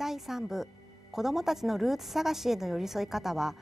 第3部子どもたちのルーツ探しへの寄り添い方は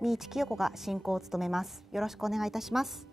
三市清子が進行を務めます。よろしくお願いいたします。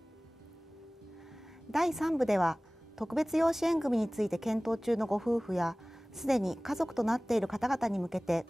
第3部では特別養子縁組について検討中のご夫婦やすでに家族となっている方々に向けて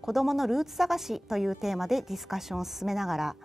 子どものルーツ探しというテーマでディスカッションを進めながら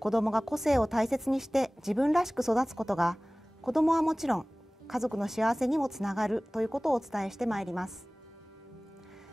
子どもが個性を大切にして自分らしく育つことが子どもはもちろん家族の幸せにもつながるということをお伝えしてまいります。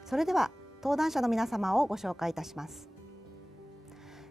それでは登壇者の皆様をご紹介いたします。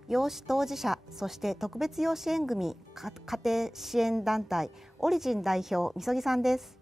養子当事者そして特別養子縁組家庭支援団体オリジン代表みそぎさんです。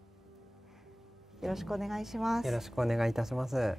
よろしくお願いします。よろしくお願いいたします。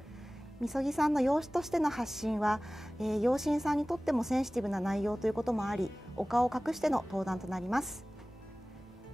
みそぎさんの養子としての発信は、えー、養親さんにとってもセンシティブな内容ということもありお顔を隠しての登壇となります。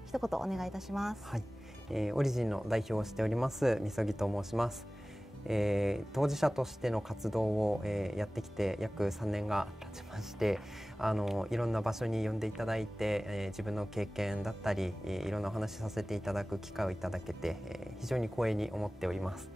一言お願いいたします。はい、えー、オリジンの代表をしておりますみそぎと申しますえー、当事者としての活動を、えー、やってきて約3年が経ちましてあのいろんな場所に呼んでいただいて、えー、自分の経験だったり、えー、いろんなお話しさせていただく機会をいただけて、えー、非常に光栄に思っております。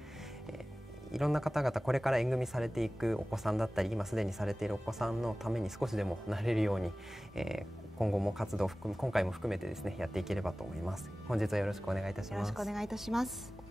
えー、いろんな方々これから縁組されていくお子さんだったり今すでにされているお子さんのために少しでもなれるように、えー、今後も活動を含む今回も含めてですねやっていければと思います。本日はよろしくお願いいたします。よろしくお願いいたします。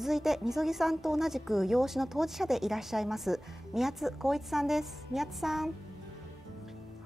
続いてみそぎさんと同じく養子の当事者でいらっしゃいます宮津光一さんです宮津さん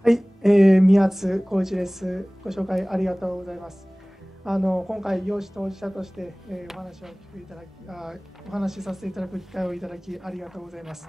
はい、えー、宮津光一ですご紹介ありがとうございますあの今回養子当事者として、えー、お話を聞くいただきあお話しさせていただく機会をいただきありがとうございます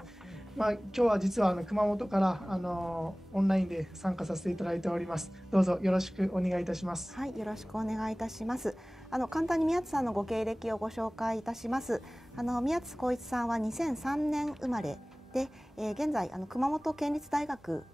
まあ、今日は実はあの熊本からあのオンラインで参加させていただいております。どうぞよろしくお願いいたします。はい、よろしくお願いいたします。あの簡単に宮津さんのご経歴をご紹介いたします。あの宮津光一さんは2003年生まれで、えー、現在あの熊本県立大学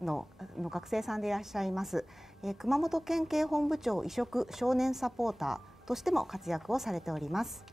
のの学生さんでいらっしゃいます。えー、熊本県警本部長移植少年サポーターとしても活躍をされております。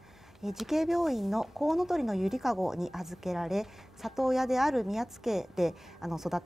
慈恵病院のコウノトリのゆりかごに預けられ里親である宮津家であの育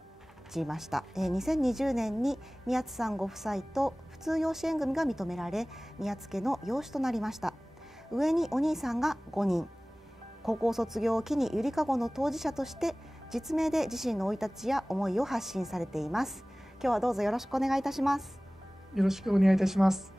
ちました2020年に宮津さんご夫妻と通養子縁組が認められ宮津家の養子となりました。上にお兄さんが5人。高校卒業を機にゆりかごの当事者として実名で自身の生い立ちや思いを発信されています。今日はどうぞよろしくお願いいたします。よろしくお願いいたします。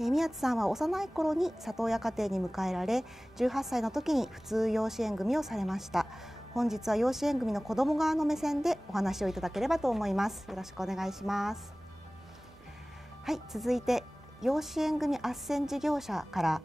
え宮津さんは幼い頃に里親家庭に迎えられ18歳の時に普通養子縁組をされました。本日は養子縁組の子ども側の目線でお話をいただければと思います。よろしくお願いしますはい続いて養子縁組斡旋事業者から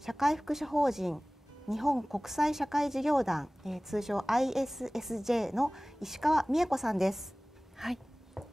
社会福祉法人日本国際社会事業団、えー、通称 ISSJ の石川美恵子さんです。はい。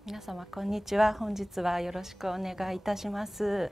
皆様こんにちは。本日はよろしくお願いいたします。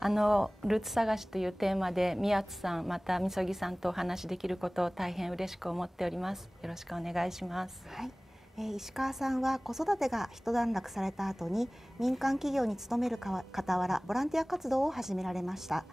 あのルーツ探しというテーマで宮津さんまたみそぎさんとお話できることを大変嬉しく思っております。よろしくお願いします。はい。えー、石川さんは子育てが一段落された後に民間企業に勤めるか傍らボランティア活動を始められました、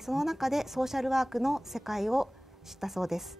その中でソーシャルワークの世界を知ったそうです、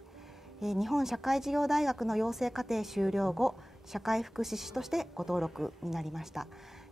日本社会事業大学の養成課程終了後社会福祉士としてご登録になりました。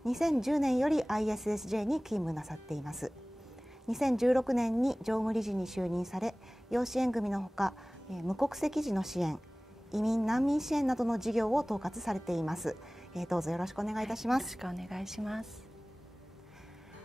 2010年より ISSJ に勤務なさっています。2016年に常務理事に就任され養子縁組のほか無国籍児の支援移民難民支援などの事業を統括されています、えー、どうぞよろしくお願いいたします、はい、よろしくお願いします。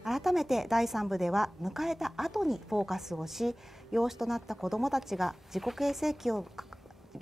改めて第3部では迎えた後にフォーカスをし養子となった子どもたちが自己形成期を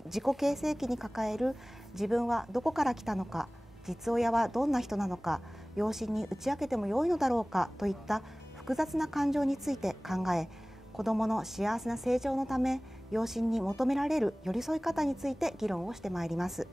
自己形成期に抱える自分はどこから来たのか実親はどんな人なのか養子に打ち明けても良いのだろうかといった複雑な感情について考え子どもの幸せな成長のため養子に求められる寄り添い方について議論をしてまいります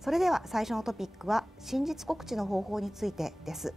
それでは最初のトピックは真実告知の方法についてです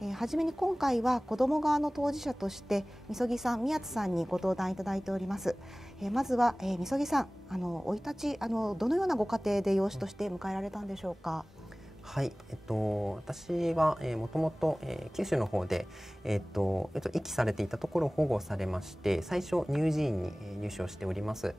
えー、初めに今回は子ども側の当事者としてみそぎさん、宮津さんにご登壇いただいております。えー、まずは、えー、みそぎさん、あの生い立ちあのどのようなご家庭で養子として迎えられたんでしょうか？はい、えっと、私は、え、もともと、え、九州の方で、え、っと、えっと、遺棄されていたところを保護されまして、最初乳児院に、入所しております。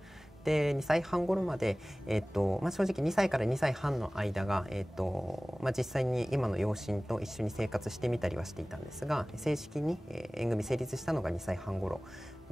で2歳半頃まで、えーとまあ、正直2歳から2歳半の間が、えーとまあ、実際に今の養親と一緒に生活してみたりはしていたんですが正式に、え、縁組成立したのが2歳半頃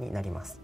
になります。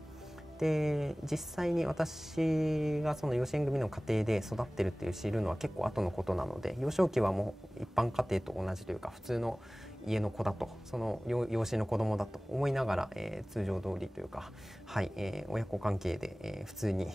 で実際に私がその養子縁組の家庭で育ってるっていう知るのは結構後のことなので幼少期はもう一般家庭と同じというか普通の家の子だとその養子の子供だと思いながら、えー、通常通りというか、はいえー、親子関係で、えー、普通に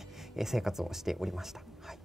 生活をしておりました。はい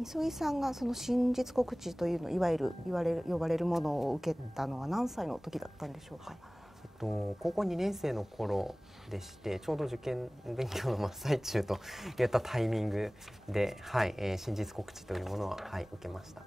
磯井さんがその真実告知というのいわゆる言われる呼ばれるものを受けたのは何歳の時だったんでしょうか？はい、えっと高校2年生の頃でしてちょうど受験勉強の真っ最中といったタイミングで、はいえー、真実告知というものは、はい、受けました。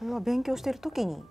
はい、勉強している時に？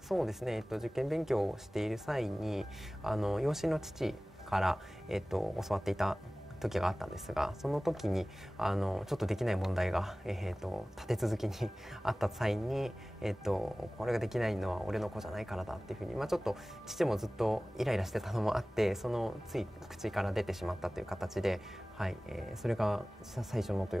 そうですね、えっと、受験勉強をしている際にあの養子の父から、えっと、教わっていた時があったんですがその時にあのちょっとできない問題が、えーと、立て続けに あった際に、えーと、これができないのは俺の子じゃないからだっていうふうに、まあ、ちょっと父もずっとイライラしてたのもあってそのつい口から出てしまったという形で、はいえー、それが最初のとい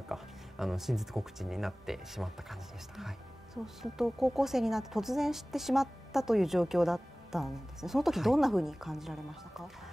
うかあの真実告知になってしまった感じでした。はい、そうすると高校生になって突然知ってしまったという状況だったんですね。その時どんなふうに感じられましたか、はい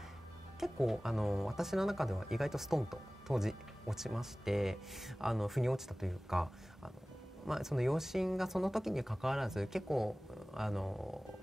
結構あの私の中では意外とストンと当時落ちましてあの腑に落ちたというかあの、まあ、その養親がその時にかかわらず結構あの、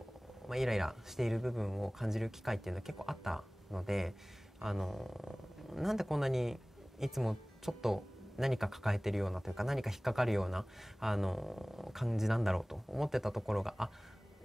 まあ、イライラしている部分を感じる機会っていうのは結構あったのであのなんでこんなにいつもちょっと何か抱えてるようなというか何か引っかかるようなあの感じなんだろうと思ってたところがあ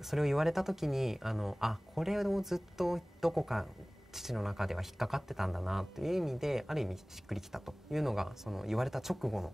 それを言われた時にあのあこれをずっとどこか父の中では引っかかってたんだなという意味である意味しっくりきたというのがその言われた直後の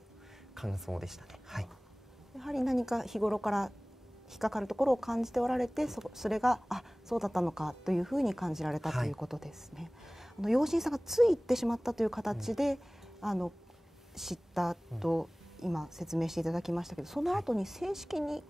感想でしたね。はい、やはり何か日頃から引っかかるところを感じておられてそそれがあそうだったのかというふうに感じられたということですね。はい、あの養親さんがついてしまったという形で、うん、あの知ったと今説明していただきましたけどその後に正式に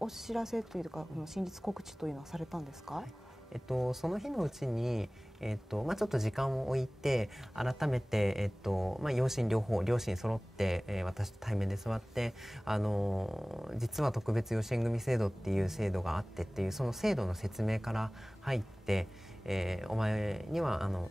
お知らせというか、この真実告知というのはされたんですか、はいえっと、その日のうちに、えっとまあ、ちょっと時間を置いて改めて、えっとまあ、養親両方両親揃って、えー、私と対面で座って、あの実は特別養子縁組制度っていう制度があってっていうその制度の説明から入って、えー、お前にはあの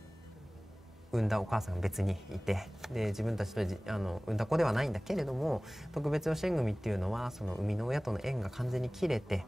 産んだお母さんが別にいてで自分たちとあの産んだ子ではないんだけれども特別養子縁組っていうのはその生みの親との縁が完全に切れて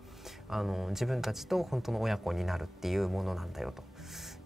あの自分たちと本当の親子になるっていうものなんだよ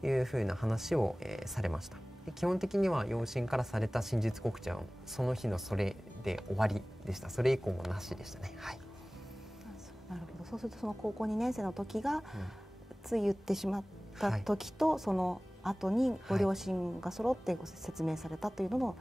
というふうな話を、えー、されました。で基本的には養親からされた真実告知はその日のそれで終わりでした。それ以降もなしでしたね。はい。なるほど。そうするとその高校2年生の時が、つい言ってしまった時と、はい、その後にご両親が揃ってご説明されたというのも、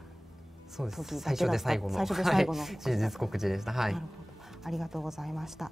そうです最初で最後の最初で最後の、はい、真実告知でした。はい。なるほど。ありがとうございました。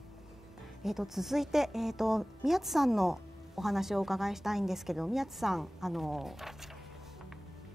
えっ、ー、と続いてえっ、ー、と宮津さんのお話をお伺いしたいんですけど、宮津さんあの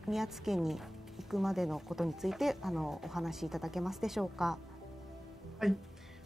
宮津家に行くまでのことについてあのお話しいただけますでしょうか？はい。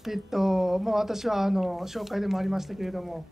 えっともう私はあの紹介でもありましたけれども。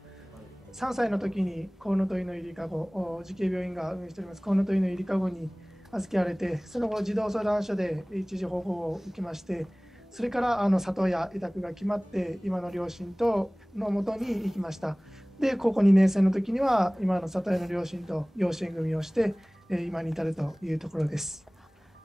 3歳の時にコウノトリのゆりかご慈恵病院が運営しております。コウノトリのゆりかごに預けられてその後児童相談所で一時保護を受けましてそれからあの里親委託が決まって今の両親とのもとに行きました。で高校2年生の時には今の里親の両親と養子縁組をして今に至るというところです。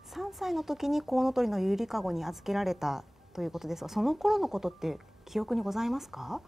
3歳の時にコウノトリのゆりかごに預けられたということですがその頃のことって記憶にございますか？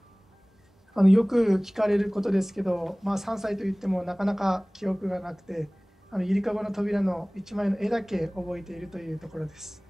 あのよく聞かれることですけど、まあ、3歳といってもなかなか記憶がなくてあのゆりかごの扉の1枚の絵だけ覚えているというところです。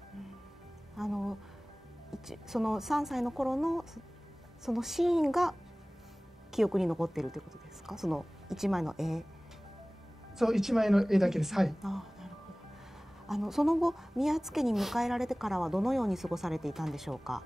あのその3歳の頃のそのシーンが記憶に残っているということですか？その1枚の絵。そう1枚の絵だけです。はい。あなるほど。あのその後宮津家に迎えられてからはどのように過ごされていたんでしょうか？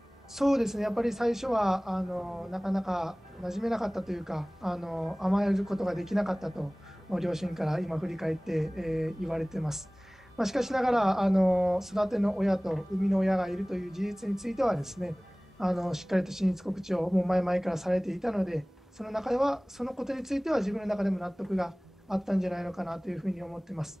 そうですねやっぱり最初はあのなかなか馴染めなかったというかあの甘えることができなかったと両親から今振り返って、えー、言われてます。まあ、しかしながらあの育ての親と生みの親がいるという事実についてはですねあのしっかりと真実告知をもう前々からされていたのでその中ではそのことについては自分の中でも納得があったんじゃないのかなというふうに思ってます。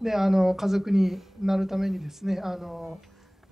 であの家族になるためにですねあの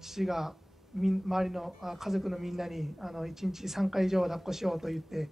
父が周りの家族のみんなにあの1日3回以上抱っこしようと言って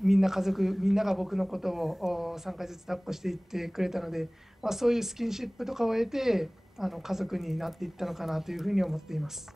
みんな家族みんなが僕のことを3回ずつ抱っこしていってくれたので、まあ、そういうスキンシップとかを得てあの家族になっていったのかなというふうに思っています。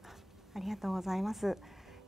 ありがとうございます。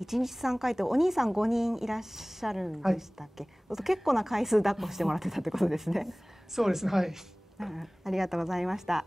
1日3回とお兄さん5人いらっしゃるんでしたっけ、はい、結構な回数抱っこしてもらってたってことですね。そうですねはい、うん、ありがとうございました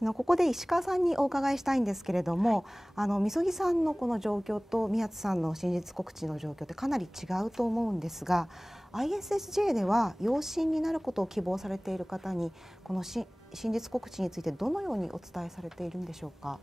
あのここで石川さんにお伺いしたいんですけれども、はい、あのみそぎさんのこの状況と宮津さんの真実告知の状況ってかなり違うと思うんですが ISSJ では養子になることを希望されている方にこの真実告知についてどのようにお伝えされているんでしょうか？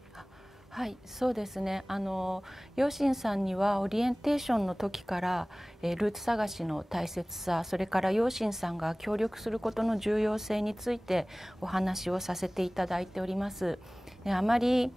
はいそうですねあの養親さんにはオリエンテーションの時から、えー、ルーツ探しの大切さそれから養親さんが協力することの重要性についてお話をさせていただいております。であまり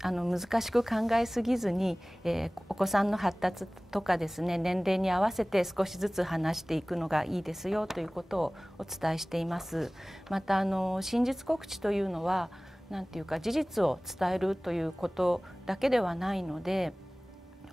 あの難しく考えすぎずに、えー、お子さんの発達とかですね年齢に合わせて少しずつ話していくのがいいですよということをお伝えしています。またあの真実告知というのは何て言うか事実を伝えるということだけではないので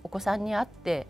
お子さんに会って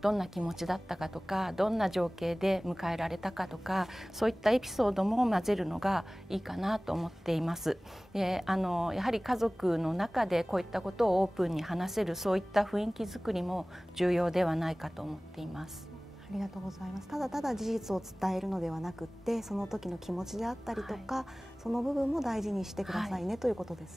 どんな気持ちだったかとかどんな情景で迎えられたかとかそういったエピソードも混ぜるのがいいかなと思っています。であのやはり家族の中でこういったことをオープンに話せるそういった雰囲気づくりも重要ではないかと思っています。ありがとうございます。ただただ事実を伝えるのではなくてその時の気持ちであったりとか、はい、その部分も大事にしてくださいね、はい、ということです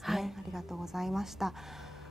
ね、はい、ありがとうございました。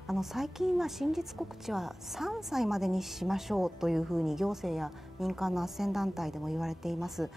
あの最近は真実告知は3歳までにしましょうというふうに行政や民間の斡旋団体でも言われています。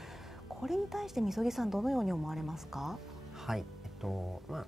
これに対してみそぎさんどのように思われますか？はい、えっとまあ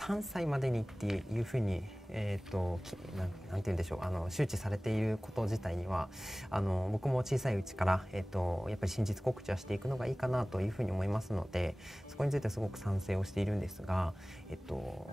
3歳までにっていうふうに、えーと、ななんて言うんでしょうあの周知されていること自体にはあの僕も小さいうちから、えーと、やっぱり真実告知はしていくのがいいかなというふうに思いますのでそこについてすごく賛成をしているんですが、えーと、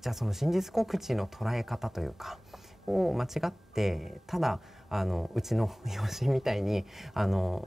じゃあその真実告知の捉え方というかを間違ってただあのうちの養子みたいにあの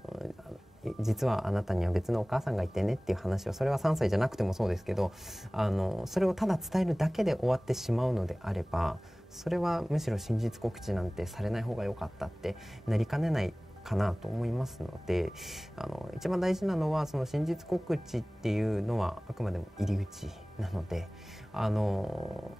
実はあなたには別のお母さんがいてねっていう話をそれは3歳じゃなくてもそうですけどあのそれをただ伝えるだけで終わってしまうのであればそれはむしろ真実告知なんてされない方が良かったってなりかねないかなと思いますのであの一番大事なのはその真実告知っていうのはあくまでも入り口なのであの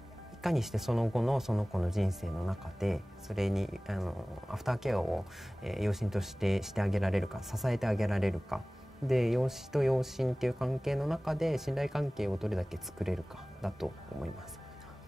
かにしてその後のその子の人生の中でそれにあのアフターケアを、えー、養親としてしてあげられるか支えてあげられるかで養子と養親っていう関係の中で信頼関係をどれだけ作れるかだと思います。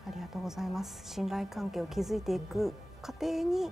ありがとうございます。信頼関係を築いていく過程に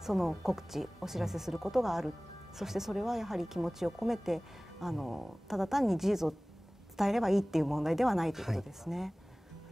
その告知お知らせすることがある、そしてそれはやはり気持ちを込めてあのただ単に事実を伝えればいいっていう問題ではないということですね。はい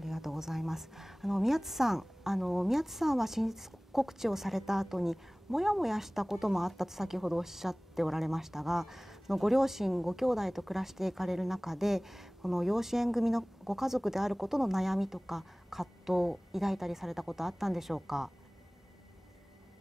ありがとうございます。あの宮津さん、あの宮津さんは真実告知をされた後にもやもやしたこともあったと先ほどおっしゃっておられましたが、のご両親ご兄弟と暮らしていかれる中で、この養子縁組のご家族であることの悩みとか葛藤を抱いたりされたことあったんでしょうか？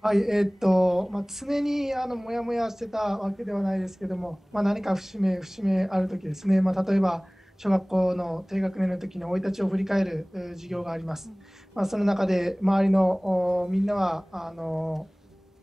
はい、えー、っと、まあ、常にあのもやもやしてたわけではないですけども、まあ、何か節目節目ある時ですね、まあ、例えば小学校の低学年の時の生い立ちを振り返る授業があります。まあ、その中で周りのみんなはあの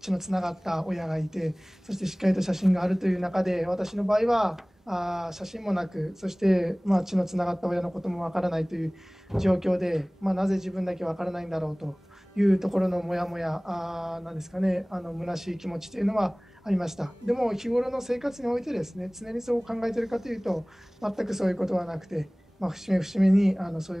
血のつながった親がいてそしてしっかりと写真があるという中で私の場合はあ写真もなくそして、まあ、血のつながった親のこともわからないという状況で、まあ、なぜ自分だけわからないんだろうというところのモヤモヤあなんですかねあの虚しい気持ちというのはありました。でも日頃の生活においてですね常にそう考えているかというと全くそういうことはなくて、まあ、節目節目にあのそうい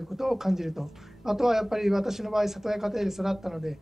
うことを感じると。あとはやっぱり私の場合里親家庭で育ったので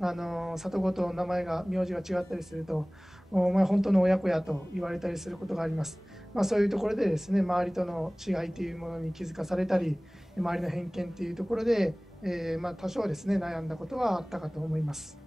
あの里ごと名前が名字が違ったりするとお前本当の親子やと言われたりすることがあります、まあ、そういうところでですね周りとの違いというものに気づかされたり周りの偏見というところで、えー、まあ、多少ですね悩んだことはあったかと思います。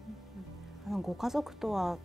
ご家族とは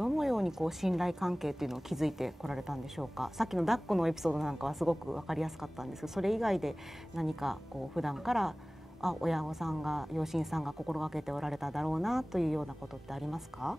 どのようにこう信頼関係っていうのを築いてこられたんでしょうか？さっきの抱っこのエピソードなんかはすごく分かりやすかったんですけどそれ以外で何かこう普段からあ親御さんが養親さんが心がけておられただろうなというようなことってありますか？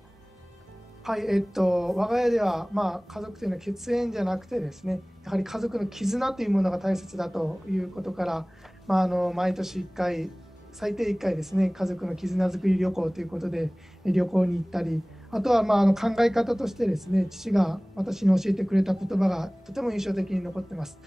はい、えっと、我が家では、まあ、家族というのは血縁じゃなくてですねやはり家族の絆というものが大切だということから、まあ、あの毎年1回最低1回ですね家族の絆づくり旅行ということで旅行に行ったりあとはまああの考え方としてですね父が私に教えてくれた言葉がとても印象的に残ってます。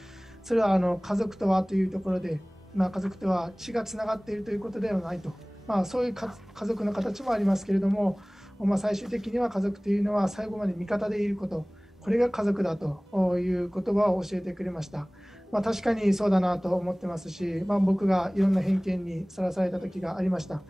それはあの家族とはというところで、まあ、家族とは血がつながっているということではないと、まあ、そういう家族の形もありますけれども、まあ、最終的には家族というのは最後まで味方でいることこれが家族だという言葉を教えてくれました。まあ、確かにそうだなと思ってますし、まあ、僕がいろんな偏見にさらされた時がありました。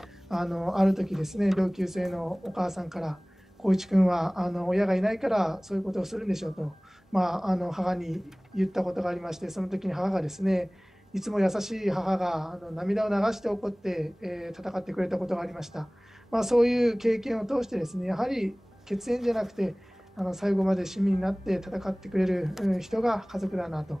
あのある時ですね同級生のお母さんから光一君はあの親がいないからそういうことをするんでしょうと、まあ、あの母に言ったことがありましてその時に母がですねいつも優しい母があの涙を流して怒って、えー、戦ってくれたことがありました、まあ、そういう経験を通してですねやはり血縁じゃなくてあの最後まで市民になって戦ってくれる人が家族だなと、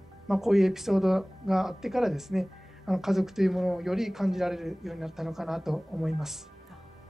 まあ、こういうエピソードがあってからですねあの家族というものをより感じられるようになったのかなと思います。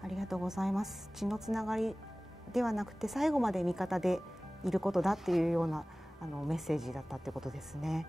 ありがとうございます。血のつながりではなくて最後まで味方でいることだっていうようなあのメッセージだったってことですね。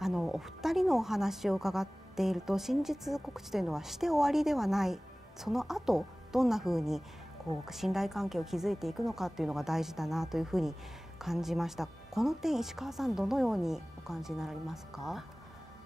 あのお二人のお話を伺っていると真実告知というのはして終わりではないその後どんなふうにこう信頼関係を築いていくのかというのが大事だなというふうに感じました。この点石川さんどのようにお感じになられますか？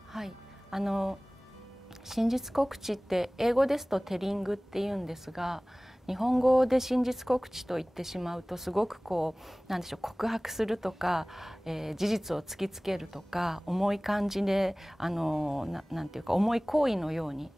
はい、あの真実告知って英語ですとテリングって言うんですが。日本語で真実告知と言ってしまうとすごくこうなんでしょう告白するとか、えー、事実を突きつけるとか重い感じであのななんていうか重い行為のように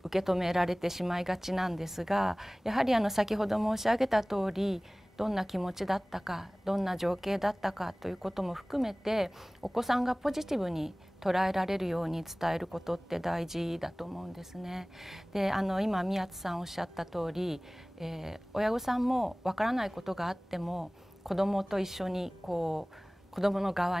受け止められてしまいがちなんですがやはりあの先ほど申し上げた通りどんな気持ちだったかどんな情景だったかということも含めてお子さんがポジティブに捉えられるように伝えることって大事だと思うんですね。であの今宮津さんおっしゃった通り、えー、親御さんもわからないことがあっても子どもと一緒にこう子どもの側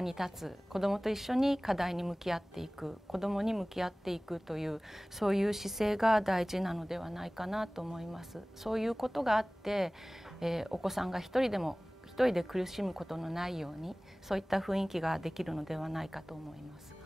に立つ子どもと一緒に課題に向き合っていく子どもに向き合っていくというそういう姿勢が大事なのではないかなと思います。そういうことがあって、えー、お子さんが一人でも一人で苦しむことのないようにそういった雰囲気ができるのではないかと思います。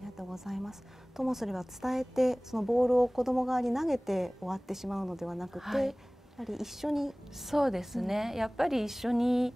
りがとうございます。ともすれば伝えてそのボールを子供側に投げて終わってしまうのではなくて、はい、やはり一緒にそうですね、うん、やっぱり一緒に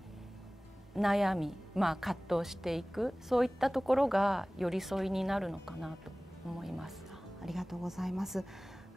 悩み、まあ、葛藤していくそういったところが寄り添いになるのかなと思います。ありがとうございます。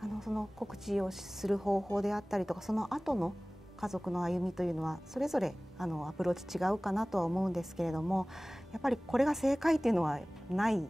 あのその告知をする方法であったりとかその後の家族の歩みというのはそれぞれあのアプローチ違うかなとは思うんですけれどもやっぱりこれが正解っていうのはない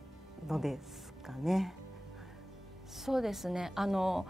のですかね。そうですねあの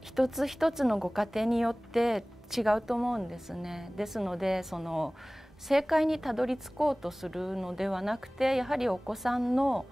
一つ一つのご家庭によって違うと思うんですね。ですのでその正解にたどり着こうとするのではなくてやはりお子さんの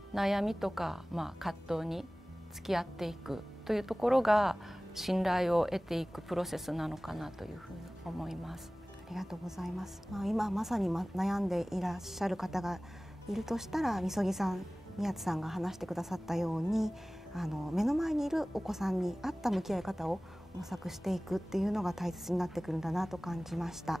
悩みとか、まあ、葛藤に付き合っていくというところが信頼を得ていくプロセスなのかなというふうに思います。ありがとうございます。まあ、今まさに悩んでいらっしゃる方がいるとしたらみそぎさん宮津さんが話してくださったようにあの目の前にいるお子さんに合った向き合い方を模索していくっていうのが大切になってくるんだなと感じました。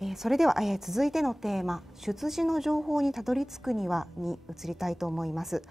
えー、それでは、えー、続いてのテーマ「出自の情報にたどり着くには」に移りたいと思います。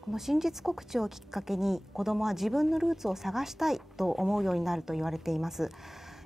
この真実告知をきっかけに子どもは自分のルーツを探したいと思うようになると言われています。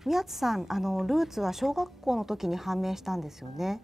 宮津さんあのルーツは小学校の時に判明したんですよね。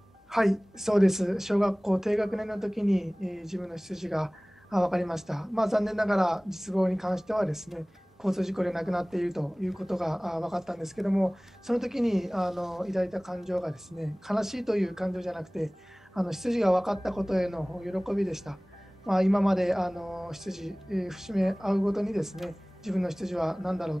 はい、そうです。小学校低学年の時に、えー、自分の出自が分かりました。まあ、残念ながら実望に関してはですね、交通事故で亡くなっているということが分かったんですけども、その時にあの抱いた感情がですね、悲しいという感情じゃなくて、あの出自が分かったことへの喜びでした。まあ、今まであの出自、えー、節目合うごとにですね、自分の出自は何だろう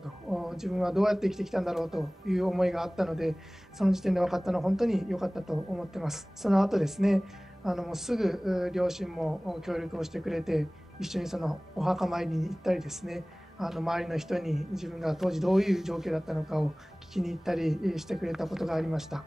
と自分はどうやって生きてきたんだろうという思いがあったのでその時点で分かったのは本当に良かったと思ってますその後ですねあのもうすぐ両親も協力をしてくれて一緒にそのお墓参りに行ったりですねあの周りの人に自分が当時どういう状況だったのかを聞きに行ったりしてくれたことがありました。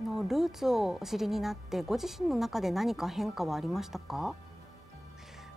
あのルーツをお知りになってご自身の中で何か変化はありましたか？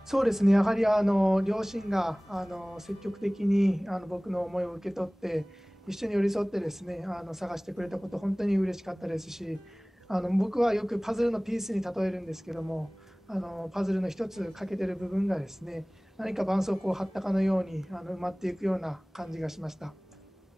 そうですねやはりあの両親があの積極的にあの僕の思いを受け取って一緒に寄り添ってですねあの探してくれたこと本当に嬉しかったですしあの僕はよくパズルのピースに例えるんですけどもあのパズルの一つ欠けてる部分がですね何か絆創膏を貼ったかのようにあの埋まっていくような感じがしました。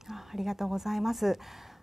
ありがとうございます。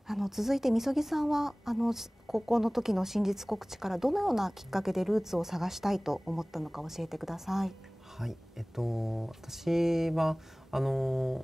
あの続いてみそぎさんはあの高校の時の真実告知からどのようなきっかけでルーツを探したいと思ったのか教えてください。はい、えっと私はあの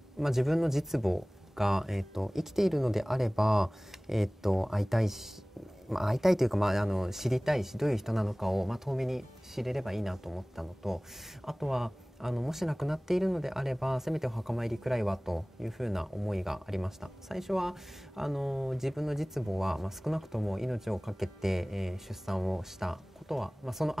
まあ自分の実母がえっと生きているのであればえっと会いたいし。まあ、会いたいというか、まあ、あの知りたいしどういう人なのかを、まあ、遠目に知れればいいなと思ったのとあとはあのもし亡くなっているのであればせめてお墓参りくらいはというふうな思いがありました。最初はあの自分の実母は、まあ、少なくとも命を懸けて、えー、出産をしたことは、まあ、その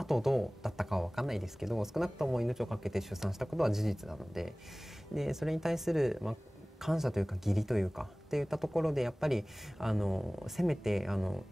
後どうだったかは分かんないですけど少なくとも命を懸けて出産したことは事実なのででそれに対する、まあ、感謝というか義理というかっていったところでやっぱりあのせめてあの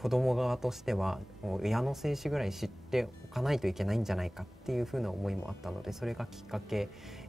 子供側としては親の精子ぐらい知っておかないといけないんじゃないかっていうふうな思いもあったのでそれがきっかけ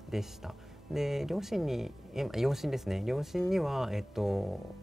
でした。で両親に両親ですね両親には、えっと、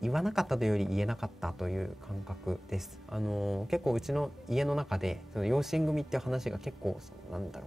言わなかったというより言えなかったという感覚です。あの結構うちの家の中でその養子組っていう話が結構なんだろ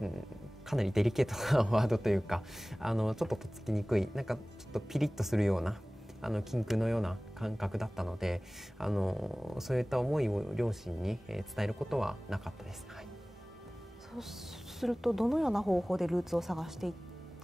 う、うん、かなりデリケートなワードというかあのちょっととっつきにくいなんかちょっとピリッとするようなあの禁句のような感覚だったのであのそういった思いを両親に伝えることはなかったです。はい、そうするとどのような方法でルーツを探してい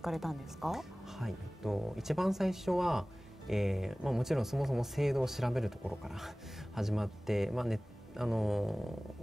かれたんですか？はい、えっと、一番最初は、えーまあ、もちろんそもそも制度を調べるところから 始まって、まあねあの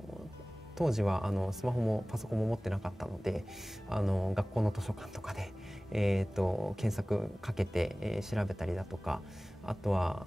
当時はあのスマホもパソコンも持ってなかったのであの学校の図書館とかで、えーと、検索かけて、えー、調べたりだとかあとは、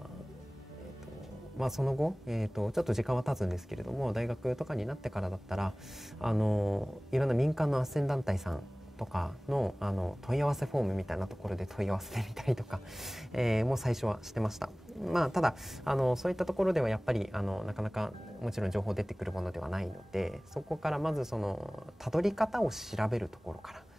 えーとまあ、その後、えーと、ちょっと時間は経つんですけれども大学とかになってからだったらあのいろんな民間の斡旋団体さんとかのあの問い合わせフォームみたいなところで問い合わせてみたりとか、えー、も最初はしてました。まあ、ただあのそういったところではやっぱりあのなかなかもちろん情報出てくるものではないのでそこからまずそのたどり方を調べるところから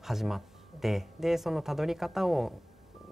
始まってでそのたどり方を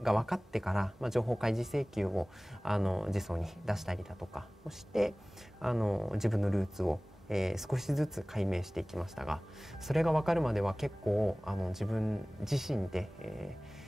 が分かってから、まあ、情報開示請求をあの児相に出したりだとかそしてあの自分のルーツを、えー、少しずつ解明していきましたがそれが分かるまでは結構あの自分自身で、えー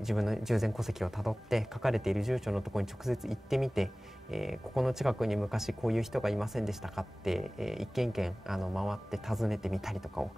自分の従前戸籍をたどって書かれている住所のところに直接行ってみて、えー、ここの近くに昔こういう人がいませんでしたかって、えー、一軒一軒あの回って訪ねてみたりとかを、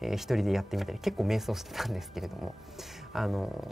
えー、一人でやってみたり結構迷走してたんですけれども、あの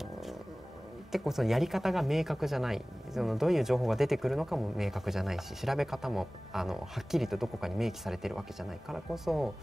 結構そのやり方が明確じゃないそのどういう情報が出てくるのかも明確じゃないし調べ方もあのはっきりとどこかに明記されてるわけじゃないからこそ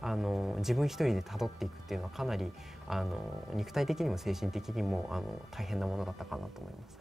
あの自分一人で辿っていくっていうのはかなりあの肉体的にも精神的にもあの大変なものだったかなと思います。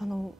あの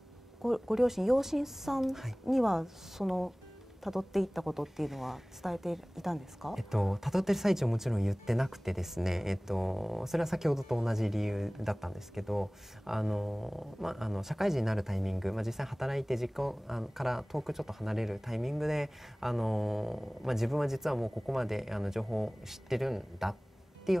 ごご両親養親さんには、その辿っていったことっていうのは伝えていたんですか？えっと辿ってる最中もちろん言ってなくてですね、えっとそれは先ほどと同じ理由だったんですけど、あのまああの社会人になるタイミング、まあ実際働いて実家あのから遠くちょっと離れるタイミングで、あのまあ自分は実はもうここまであの情報を知ってるんだっていう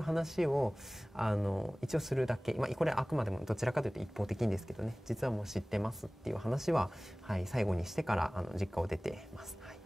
話をあの一応するだけ、まあ、これあくまでもどちらかというと一方的にですけどね。実はもう知ってますっていう話は、はい、最後にしてからあの実家を出てます。はい、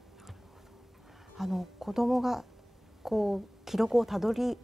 あの子供がこう記録をたどり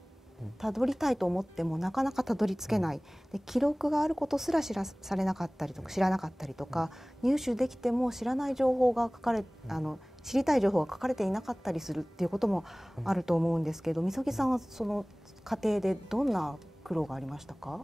たどりたいと思ってもなかなかたどり着けない、で記録があることすら知らされなかったりとか知らなかったりとか、入手できても知らない情報が書かれあの知りたい情報が書かれていなかったりするっていうこともあると思うんですけど、みそぎさんはその過程でどんな苦労がありましたか？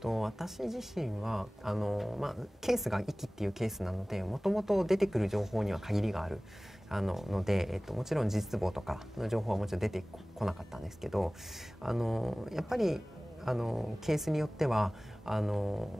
と私自身はあの、まあ、ケースが「息」っていうケースなのでもともと出てくる情報には限りがあるあのので、えっと、もちろん実望とかの情報はもちろん出てこなかったんですけどあのやっぱりあのケースによってはあの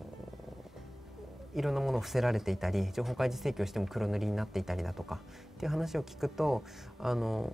いろんなものを伏せられていたり情報開示請求しても黒塗りになっていたりだとかっていう話を聞くとあの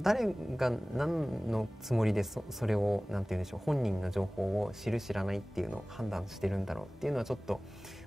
誰が何のつもりでそれを何て言うんでしょう本人の情報を知る知らないっていうのを判断してるんだろうっていうのはちょっと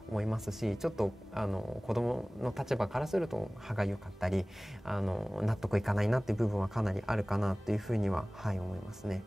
思いますしちょっとあの子どもの立場からすると歯がゆかったりあの納得いかないなっていう部分はかなりあるかなというふうには、はい、思いますね。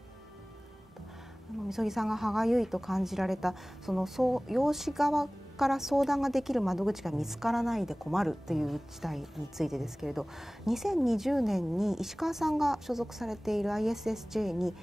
あのみそぎさんが歯がゆいと感じられたそのそう養子側から相談ができる窓口が見つからないで困るという事態についてですけれど2020年に石川さんが所属されている ISSJ に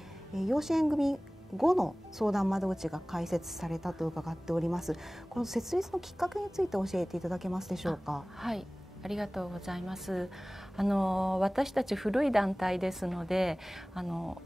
養子縁組後の相談窓口が開設されたと伺っております。この設立のきっかけについて教えていただけますでしょうか？はいありがとうございます。あの私たち古い団体ですのであの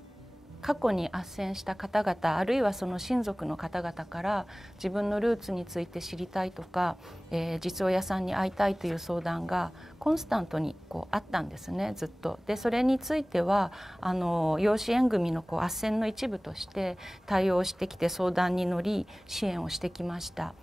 過去に斡旋した方々あるいはその親族の方々から自分のルーツについて知りたいとか、えー、実親さんに会いたいという相談がコンスタントにこうあったんですねずっと。でそれについてはあの養子縁組のこう斡旋の一部として対応してきて相談に乗り支援をしてきました。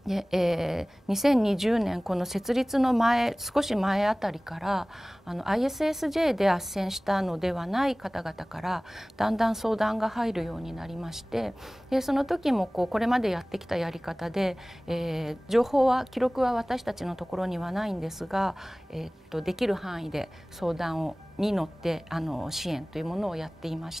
でえー、2020年この設立の前少し前あたりからあの ISSJ で斡旋したのではない方々からだんだん相談が入るようになりましてでその時もこうこれまでやってきたやり方で、えー、情報は記録は私たちのところにはないんですが、えー、っとできる範囲で相談をに乗ってあの支援というものをやっていまし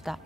た。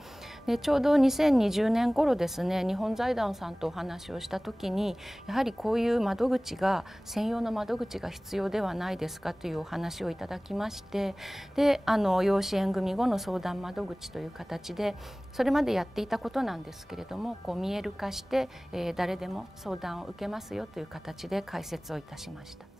でちょうど2020年頃ですね日本財団さんとお話をした時にやはりこういう窓口が専用の窓口が必要ではないですかというお話をいただきましてであの養子縁組後の相談窓口という形でそれまでやっていたことなんですけれどもこう見える化して、えー、誰でも相談を受けますよという形で解説をいたしました。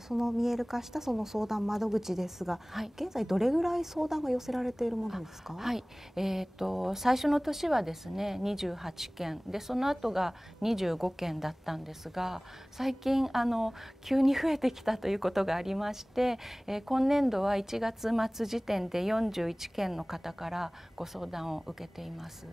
その見える化したその相談窓口ですが、はい、現在どれぐらい相談が寄せられているものですか？はい、えっ、ー、と最初の年はですね、28件でその後が25件だったんですが、最近あの急に増えてきたということがありまして、えー、今年度は1月末時点で41件の方からご相談を受けています。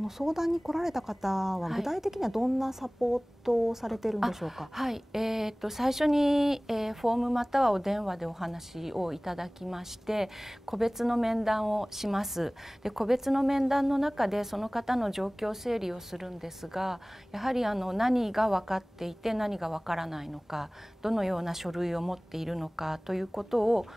この相談に来られた方は具体的にはどんなサポートをされてるんでしょうか？はい、えー、っと最初に、えー、フォームまたはお電話でお話をいただきまして個別の面談をします。で個別の面談の中でその方の状況整理をするんですが、やはりあの何が分かっていて何が分からないのか、どのような書類を持っているのかということを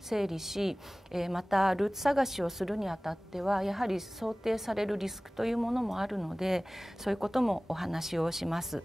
整理し、え、またルーツ探しをするにあたってはやはり想定されるリスクというものもあるのでそういうこともお話をします。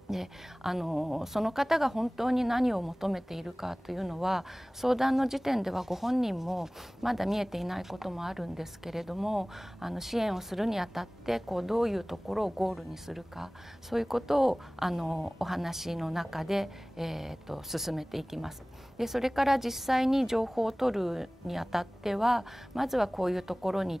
であのその方が本当に何を求めているかというのは相談の時点ではご本人もまだ見えていないこともあるんですけれどもあの支援をするにあたってこうどういうところをゴールにするかそういうことをあのお話の中で、えーと進めていきます。でそれから実際に情報を取るにあたってはまずはこういうところに行っ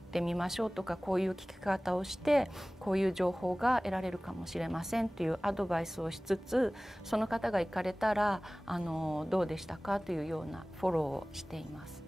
てみましょうとかこういう聞き方をしてこういう情報が得られるかもしれませんというアドバイスをしつつその方が行かれたらあのどうでしたかというようなフォローをしています。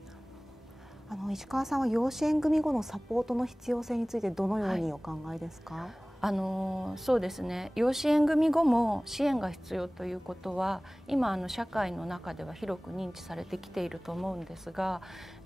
あの石川さんは養子縁組後のサポートの必要性についてどのようにお考えですか、はいあのそうですね養子縁組後も支援が必要ということは今あの社会の中では広く認知されてきていると思うんですが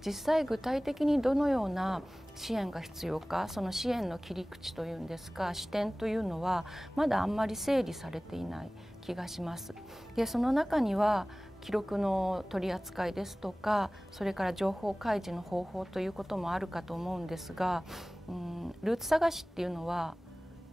実際具体的にどのような支援が必要かその支援の切り口というんですか視点というのはまだあんまり整理されていない気がします。でその中には記録の取り扱いですとかそれから情報開示の方法ということもあるかと思うんですが、うん、ルーツ探しっていうのは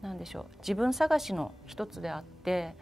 何でしょう自分探しの一つであって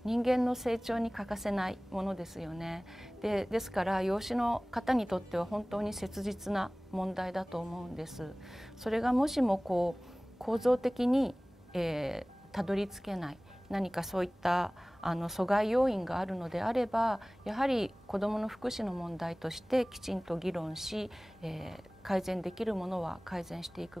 人間の成長に欠かせないものですよね。でですから養子の方にとっては本当に切実な問題だと思うんです。それがもしもこう構造的に、えー、たどり着けない何かそういったあの阻害要因があるのであればやはり子どもの福祉の問題としてきちんと議論し、えー、改善できるものは改善していく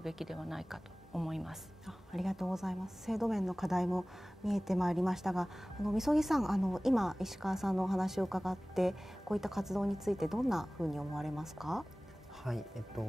べきではないかと思います。ありがとうございます。制度面の課題も見えてまいりましたが、あのみそぎさん、あの今石川さんのお話を伺ってこういった活動についてどんなふうに思われますか？はい、えっと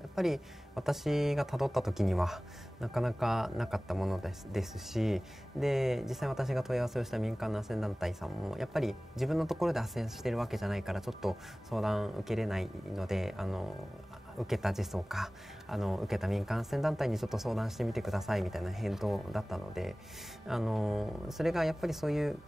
やっぱり私がたどった時にはなかなかなかったものですですしで実際私が問い合わせをした民間の斡旋団体さんもやっぱり自分のところで斡旋してるわけじゃないからちょっと相談受けれないのであの受けた児相かあの受けた民間斡旋団体にちょっと相談してみてくださいみたいな返答だったのであのそれがやっぱりそういう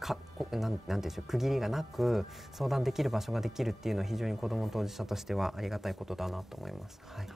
かなんなんでしょう区切りがなく相談できる場所ができるっていうのは非常に子ども当事者としてはありがたいことだなと思います。はい、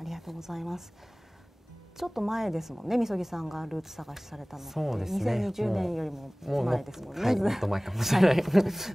ありがとうございます。ちょっと前ですもんね、みそぎさんがルーツ探しされたのそうですね。2020年よりも前ですもんね。はい、もっと前かもしれない。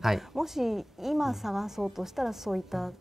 はい。もし今探そうとしたらそういった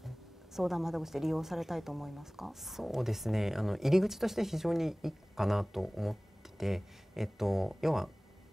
相談窓口で利用されたいと思いますか？そうですね。あの入り口として非常にいいかなと思ってて、えっと要は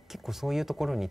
結構そういうところに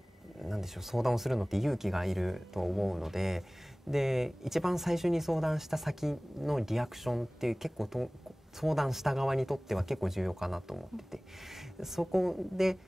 何でしょう相談をするのって勇気がいると思うので。で一番最初に相談した先のリアクションっていう結構と相談した側にとっては結構重要かなと思っててそこで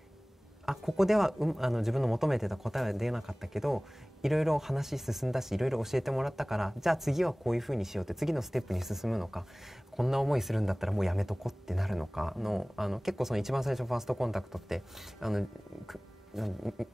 あここでは、うん、あの自分の求めてた答えは出なかったけどいろいろ話進んだしいろいろ教えてもらったからじゃあ次はこういうふうにしようって次のステップに進むのかこんな思いするんだったらもうやめとこってなるのかのあの結構その一番最初ファーストコンタクトってあの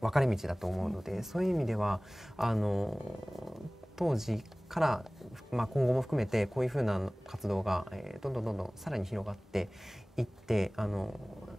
分かれ道だと思うので、そういう意味ではあの当時から、まあ、今後も含めてこういうふうな活動が、えー、どんどんどんどんさらに広がっていってあの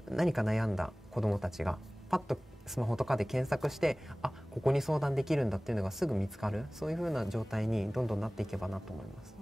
何か悩んだ子どもたちがパッとスマホとかで検索してあここに相談できるんだっていうのがすぐ見つかるそういうふうな状態にどんどんなっていけばなと思います。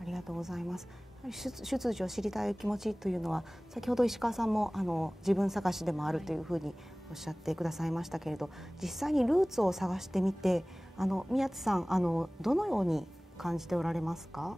ありがとうございます。出自を知りたい気持ちというのは先ほど石川さんもあの自分探しでもあるというふうにおっしゃってくださいましたけれど実際にルーツを探してみてあの宮津さんあのどのように感じておられますか？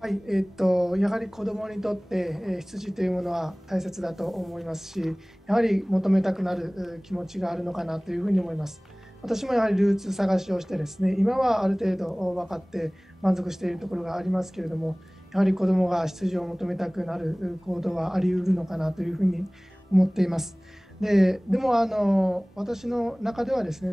はい、えー、っとやはり子どもにとって、えー、羊というものは大切だと思いますしやはり求めたくなる気持ちがあるのかなというふうに思います。私もやはりルーツ探しをしてですね今はある程度分かって満足しているところがありますけれどもやはり子どもが出自を求めたくなる行動はありうるのかなというふうに思っています。ででもあの私の中ではですね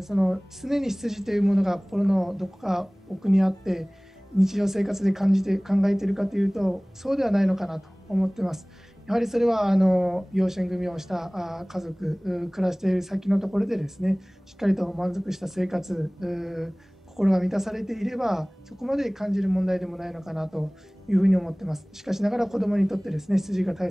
その常に羊というものが心のどこか奥にあって日常生活で感じて考えているかというとそうではないのかなと思ってます。やはりそれはあの養子縁組をした家族暮らしている先のところでですねしっかりと満足した生活心が満たされていればそこまで感じる問題でもないのかなというふうに思ってます。しかしながら子どもにとってですね羊が大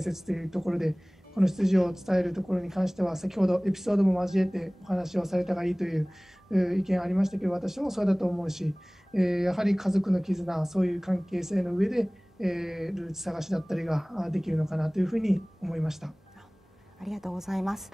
切というところでこの出自を伝えるところに関しては先ほどエピソードも交えてお話をされたがいいという意見ありましたけど私もそうだと思うし、えやはり家族の絆そういう関係性の上で、えルーツ探しだったりができるのかなというふうに思いました。ありがとうございます。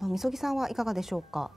あのみそぎさんはいかがでしょうか？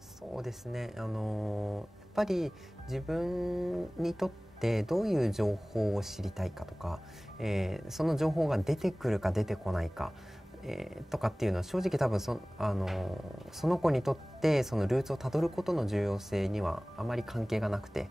そうですね。あのやっぱり自分にとってどういう情報を知りたいかとか、えー、その情報が出てくるか出てこないかえー、とかっていうのは正直多分そあのその子にとってそのルーツをたどることの重要性にはあまり関係がなくて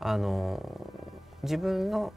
あの自分の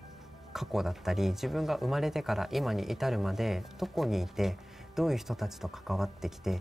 過去だったり自分が生まれてから今に至るまでどこにいてどういう人たちと関わってきてっ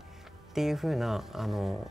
ていうふうなあの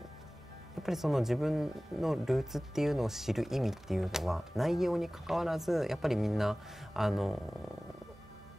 やっぱりその自分のルーツっていうのを知る意味っていうのは内容にかかわらずやっぱりみんなあの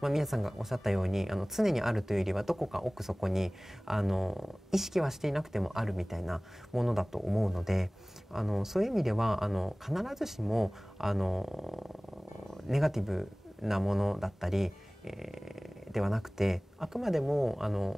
まあ、宮さんがおっしゃったようにあの常にあるというよりはどこか奥底にあの意識はしていなくてもあるみたいなものだと思うのであのそういう意味ではあの必ずしもあのネガティブなものだったり、えー、ではなくてあくまでもあの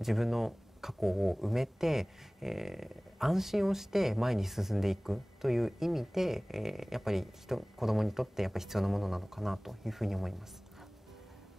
自分の過去を埋めて、えー、安心をして前に進んでいくという意味で、えー、やっぱり人子どもにとってやっぱ必要なものなのかなというふうに思います。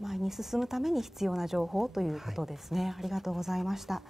前に進むために必要な情報ということですね、はい、ありがとうございました、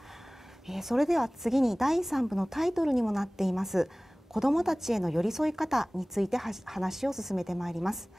えー、それでは次に第3部のタイトルにもなっています。子どもたちへの寄り添い方について話を進めてまいります、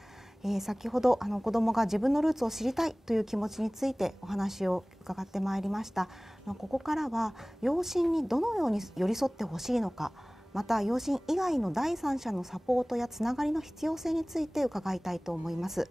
えー、先ほどあの子どもが自分のルーツを知りたいという気持ちについてお話を伺ってまいりました。ここからは養親にどのように寄り添ってほしいのかまた養親以外の第三者のサポートやつながりの必要性について伺いたいと思います。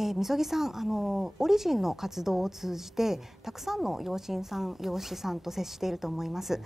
えー、みそぎさんあのオリジンの活動を通じてたくさんの養親さん養子さんと接していると思います。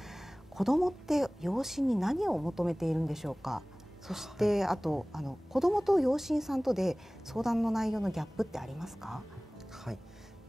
子供って養子に何を求めているんでしょうか？そしてあとあの子供と養親さんとで相談の内容のギャップってありますか？はい。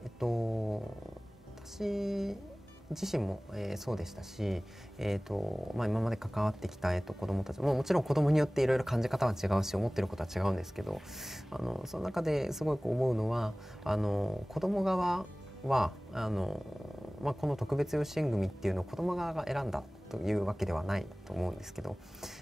えっと私自身も、えー、そうでしたし、えーとまあ、今まで関わってきた、えーと、子どもたちももちろん子どもによっていろいろ感じ方は違うし思ってることは違うんですけどあのその中ですごく思うのはあの子ども側はあの、まあ、この特別養子縁組っていうのを子ども側が選んだというわけではないと思うんですけど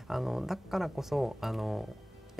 あのだからこそあの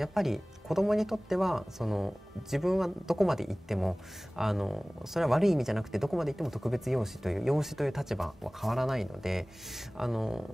やっぱり子供にとってはその自分はどこまで行ってもあのそれは悪い意味じゃなくてどこまで行っても特別養子という養子という立場は変わらないのであの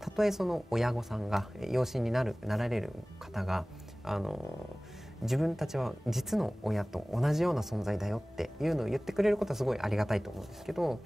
たとえその親御さんが養子になるなられる方があの自分たちは実の親と同じような存在だよっていうのを言ってくれることはすごいありがたいと思うんですけど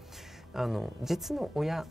あの実の親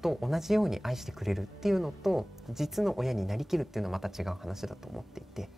と同じように愛してくれるっていうのと実の親になりきるっていうのはまた違う話だと思っていて。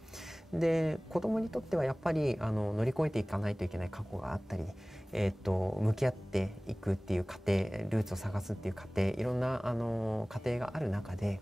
で子供にとってはやっぱりあの乗り越えていかないといけない過去があったり、えーと、向き合っていくっていう過程ルーツを探すっていう過程いろんなあの過程がある中で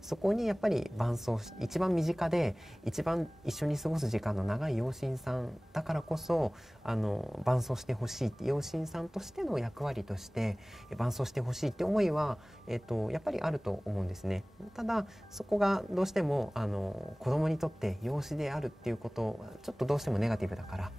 そこにやっぱり伴走一番身近で一番一緒に過ごす時間の長い養親さんだからこそあの伴走してほしい養親さんとしての役割として伴走してほしいって思いは、えっと、やっぱりあると思うんですね。ただそこがどうしてもあの子供にとって養子であるっていうことちょっとどうしてもネガティブだから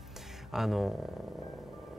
あの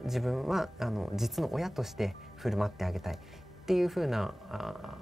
自分はあの実の親として振る舞ってあげたいっていうふうなあ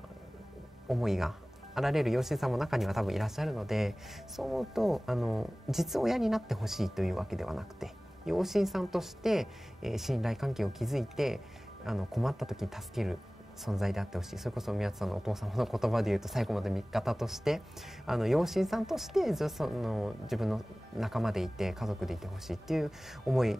思いがあられる養子さんも中には多分いらっしゃるのでそう思うとあの実親になってほしいというわけではなくて養子さんとして、えー、信頼関係を築いてあの困った時に助ける存在であってほしいそれこそ宮津さんのお父様の言葉で言うと最後まで味方としてあの養子さんとしてその自分の仲間でいて家族でいてほしいっていう思い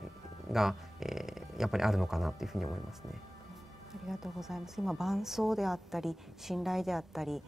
が、えー、やっぱりあるのかなというふうに思いますね。ありがとうございます。今伴奏であったり信頼であったり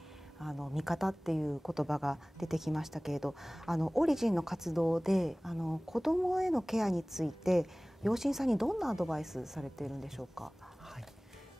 あの味方っていう言葉が出てきましたけれどあのオリジンの活動であの子どもへのケアについて養親さんにどんなアドバイスされているんでしょうか？はい、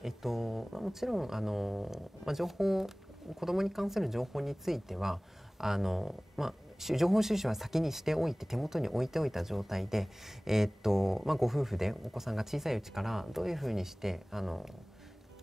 えっともちろんあの、まあ、情報子どもに関する情報についてはあの、まあ、情報収集は先にしておいて手元に置いておいた状態で、えー、っとまあ、ご夫婦でお子さんが小さいうちからどういうふうにしてあの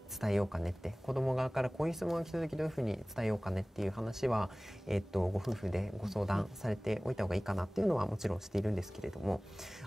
伝えようかねって子供側からこういう質問が来た時どういうふうに伝えようかねっていう話は、え、っとご夫婦でご相談されておいた方がいいかなっていうのはもちろんしているんですけれども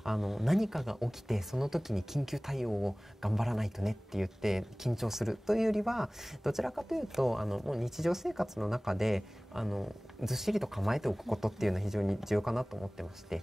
あの何かが起きてその時に緊急対応を頑張らないとねって言って緊張するというよりはどちらかというとあのもう日常生活の中であのずっしりと構えておくことっていうのは非常に重要かなと思ってまして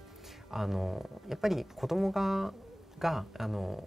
あのやっぱり子供ががあの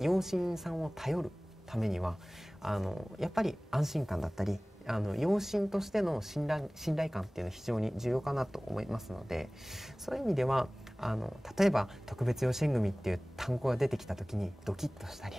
養親さんを頼るためにはあのやっぱり安心感だったりあの養親としての信頼信頼感っていうのは非常に重要かなと思いますのでそういう意味ではあの例えば特別養子縁組っていう単語が出てきた時にドキッとしたり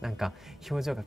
なんか表情が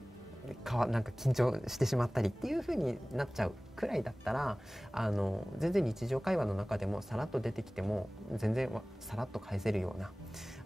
かわなんか緊張してしまったりっていう風になっちゃうくらいだったらあの全然日常会話の中でもさらっと出てきても全然さらっと返せるような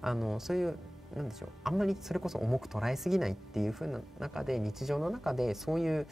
あのそういうなんでしょうあんまりそれこそ重く捉えすぎないっていう風な中で日常の中でそういう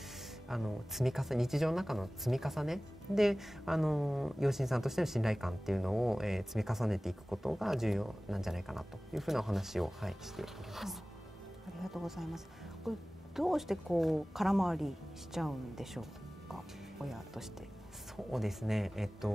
あの積み重ね日常の中の積み重ねであの養親さんとしての信頼感っていうのを、えー、積み重ねていくことが重要なんじゃないかなというふうなお話を、はい、しております。ありがとうございます。これどうしてこう空回りしちゃうんでしょうか？親として。そうですね。えっと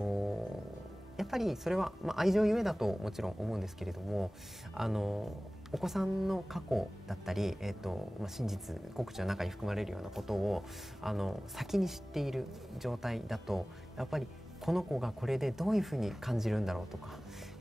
やっぱりそれは、まあ、愛情ゆえだともちろん思うんですけれどもあのお子さんの過去だったり、えーとまあ、真実告知の中に含まれるようなことをあの先に知っている状態だとやっぱりこの子がこれでどういうふうに感じるんだろうとか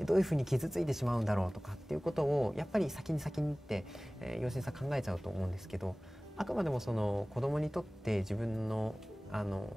どういうふうに傷ついてしまうんだろうとかっていうことをやっぱり先に先にって、えー、養子さん考えちゃうと思うんですけどあくまでもその子供にとって自分のあの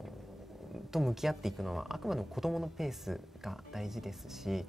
と向き合っていくのはあくまでも子どものペースが大事ですし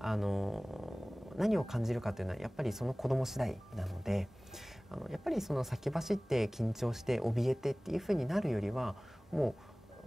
あの何を感じるかというのはやっぱりその子ども次第なのであのやっぱりその先走って緊張して怯えてっていうふうになるよりはも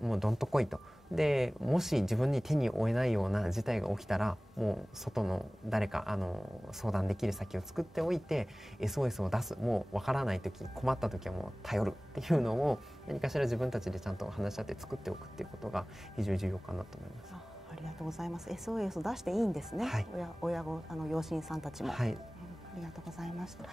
うもうどんと来いと。でもし自分に手に負えないような事態が起きたらもう外の誰かあの相談できる先を作っておいて SOS を出すもう分からない時困った時はもう頼るっていうのを何かしら自分たちでちゃんと話し合って作っておくっていうことが非常に重要かなと思います。ありがとうございます。SOS を出していいんですね。はい、親親御あの養親さんたちも、はい、ありがとうございました。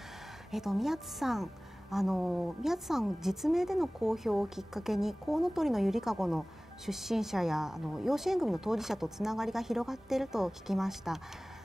えっ、ー、と宮津さんあの宮津さん実名での公表をきっかけにコウノトリのゆりかごの出身者やあの養子縁組の当事者とつながりが広がっていると聞きました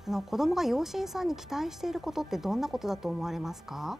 あの子どもが養親さんに期待していることってどんなことだと思われますか？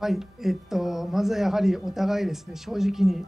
はいえっとまずはやはりお互いですね正直に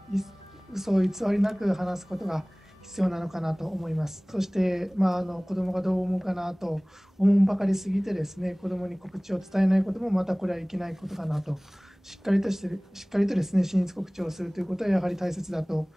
嘘を偽りなく話すことが必要なのかなと思います。そして、まあ、あの子どもがどう思うかなと思うばかりすぎてですね子どもに告知を伝えないこともまたこれはいけないことかなとしっかりとしてしっかりとですね真実告知をするということはやはり大切だと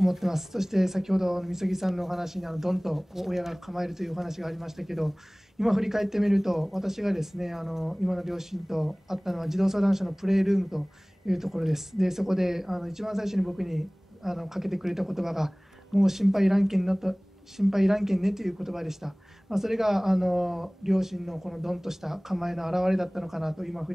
思ってます。そして先ほどみそぎさんのお話にあのドンと親が構えるというお話がありましたけど今振り返ってみると私がですねあの今の両親と会ったのは児童相談所のプレイルームというところです。でそこであの一番最初に僕にあのかけてくれた言葉がもう心配いらんけんなと心配いらんけんねという言葉でした。まあ、それがあの両親のこのドンとした構えの表れだったのかなと今振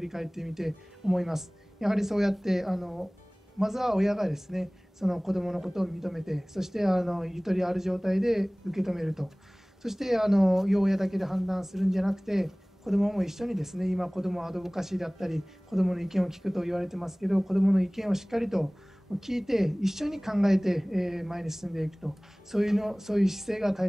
り返ってみて思います。やはりそうやってあのまずは親がですねその子どものことを認めてそしてあのゆとりある状態で受け止めるとそしてあの要親だけで判断するんじゃなくて子どもも一緒にですね今子どもアドボカシーだったり子どもの意見を聞くと言われてますけど子どもの意見をしっかりと聞いて一緒に考えて、え前に進んでいくとそういうのそういう姿勢が大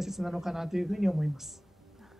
切なのかなというふうに思います。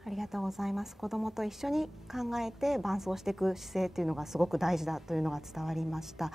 ありがとうございます。子どもと一緒に考えて伴走していく姿勢というのがすごく大事だというのが伝わりました。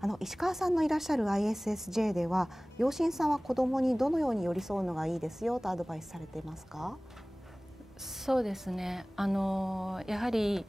あの石川さんのいらっしゃる ISSJ では養親さんは子どもにどのように寄り添うのがいいですよとアドバイスされていますか？そうですね。あのやはり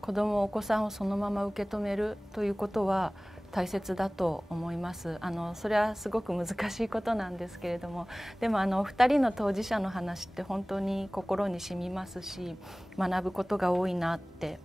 子どもお子さんをそのまま受け止めるということは大切だと思います。あのそれはすごく難しいことなんですけれどもでもあの2人の当事者の話って本当に心に染みますし学ぶことが多いなって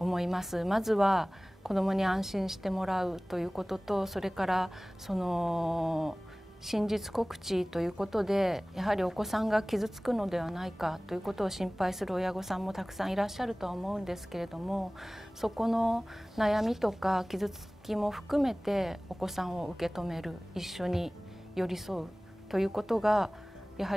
思います。まずは子どもに安心してもらうということとそれからその真実告知ということでやはりお子さんが傷つくのではないかということを心配する親御さんもたくさんいらっしゃるとは思うんですけれどもそこの悩みとか傷つきも含めてお子さんを受け止める一緒に寄り添うということがやは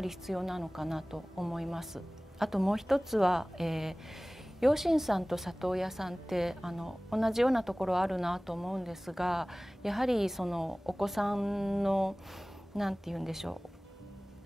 り必要なのかなと思います。あともう一つは、えー、養親さんと里親さんってあの同じようなところあるなと思うんですがやはりそのお子さんの何て言うんでしょう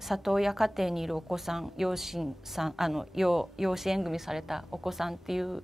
里親家庭にいるお子さん養親さんあの養養子縁組されたお子さんっていう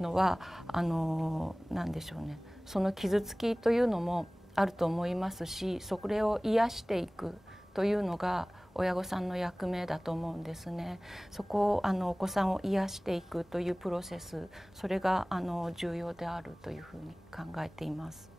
のはあの何でしょうねその傷つきというのもあると思いますしそれを癒していくというのが親御さんの役目だと思うんですね。そこをあのお子さんを癒していくというプロセス、それがあの重要であるというふうに考えています。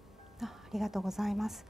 あありがとうございます。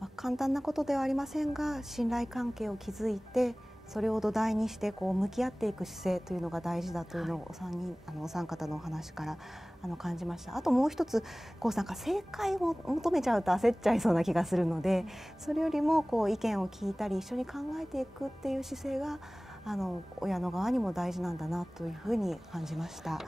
まあ、簡単なことではありませんが信頼関係を築いてそれを土台にしてこう向き合っていく姿勢というのが大事だというのをお三人、あのお三方のお話からあの感じましたあともう一つこうなんか正解を求めちゃうと焦っちゃいそうな気がするのでそれよりもこう意見を聞いたり一緒に考えていくっていう姿勢があの親の側にも大事なんだなというふうに感じました。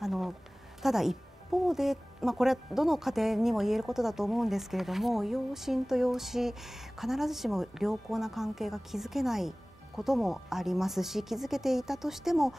あのただ一方で、まあ、これはどの家庭にも言えることだと思うんですけれども養親と養子必ずしも良好な関係が築けないこともありますし気づけていたとしても、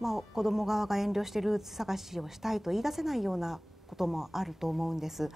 まあ、子ども側が遠慮してルーツ探しをしたいと言い出せないようなこともあると思うんです。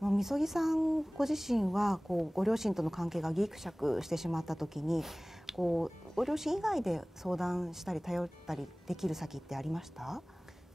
みそぎさんご自身はこうご両親との関係がぎくしゃくしてしまった時にこうご両親以外で相談したり頼ったりできる先ってありました？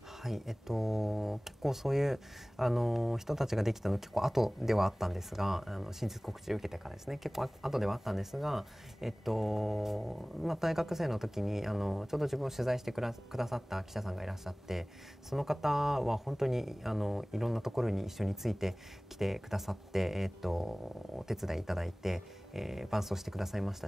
はいえっと、結構そういうあの人たちができたの結構後ではあったんですがあの真実告知を受けてからですね結構後ではあったんですが、えっとまあ、大学生の時にあのちょうど自分を取材してくださった記者さんがいらっしゃってその方は本当にあのいろんなところに一緒についてきてくださって、えっと、お手伝いいただいて、えー、伴走してくださいました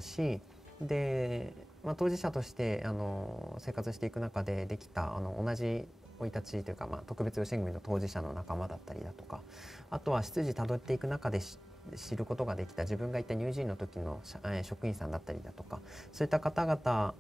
しで、まあ、当事者としてあの生活していく中でできたあの同じ生い立ちというか、まあ、特別養子縁組の当事者の仲間だったりだとかあとは出自たどっていく中で知知ることができた。自分がいた乳児院の時の職員さんだったりだとかそういった方々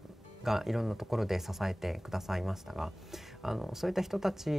がいろんなところで支えてくださいましたがあのそういった人たち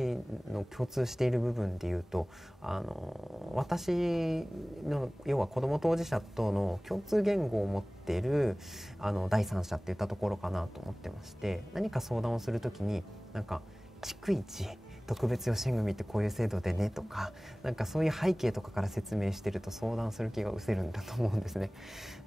の共通している部分でいうとあの私の要は子ども当事者との共通言語を持っているあの第三者っていったところかなと思ってまして何か相談をする時になんか逐一特別養子縁組ってこういう制度でねとかなんかそういう背景とかから説明してると相談する気が失せるんだと思うんですね。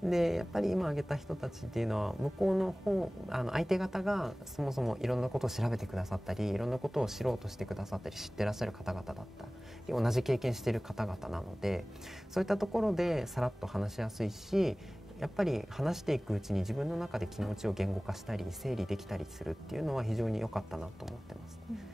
でやっぱり今挙げた人たちっていうのは向こうの方あの相手方がそもそもいろんなことを調べてくださったりいろんなことを知ろうとしてくださったり知ってらっしゃる方々だったり同じ経験してる方々なのでそういったところでさらっと話しやすいしやっぱり話していくうちに自分の中で気持ちを言語化したり整理できたりするっていうのは非常に良かったなと思ってます。うん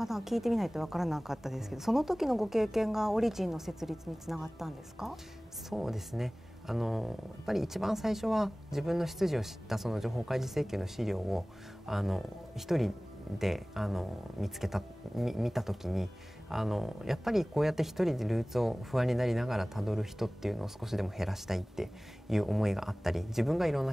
高田聞いてみないとわからなかったですけど、その時のご経験がオリジンの設立につながったんですか？そうですね。あのやっぱり一番最初は自分の出自を知ったその情報開示請求の資料をあの一人であの見つけた見た時にあのやっぱりこうやって一人でルーツを不安になりながらたどる人っていうのを少しでも減らしたいっていう思いがあったり自分がいろんな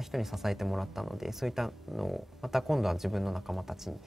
人に支えてもらったのでそういったのをまた今度は自分の仲間たちに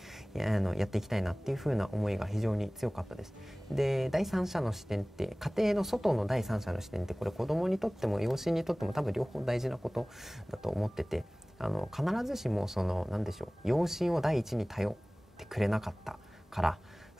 あのやっていきたいなっていうふうな思いが非常に強かったです。で第三者の視点って家庭の外の第三者の視点ってこれ子どもにとっても養子にとっても多分両方大事なことだと思っててあの必ずしもその何でしょう養子を第一に頼ってくれなかったから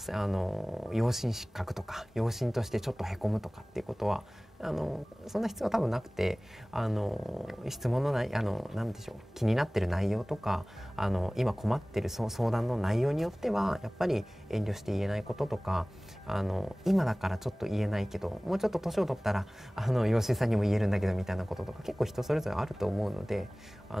あの養親失格とか養親としてちょっとへこむとかっていうことはあのそんな必要は多分なくてあの質問のないあの何でしょう気になってる内容とかあの今困ってる相談の内容によってはやっぱり遠慮して言えないこととかあの今だからちょっと言えないけどもうちょっと年を取ったらあの養子さんにも言えるんだけどみたいなこととか結構人それぞれあると思うのであ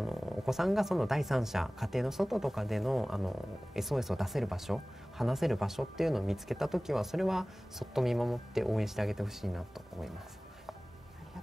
のお子さんがその第三者家庭の外とかでのあの SOS を出せる場所話せる場所っていうのを見つけた時はそれはそっと見守って応援してあげてほしいなと思います。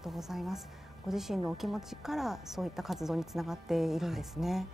とうございます。ご自身のお気持ちからそういった活動につながっているんですね。はい、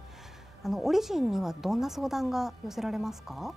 あのオリジンにはどんな相談が寄せられますか？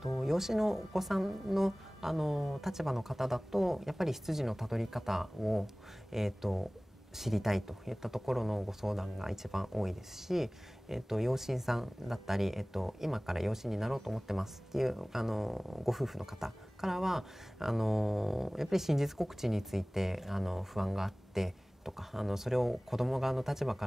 と養子のお子さんのあの立場の方だとやっぱり出自のたどり方をえっ、ー、と知りたいといったところのご相談が一番多いですし、えーと、養親さんだったり、えーと、今から養子になろうと思ってますっていうあのご夫婦の方からはあのやっぱり真実告知についてあの不安があってとかあのそれを子ども側の立場か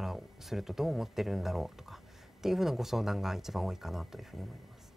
らするとどう思ってるんだろうとかっていうふうなご相談が一番多いかなというふうに思います。